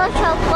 多巧。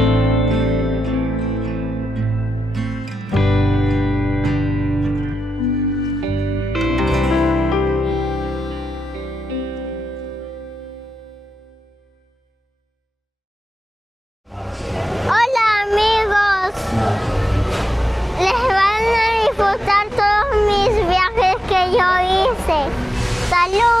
calor.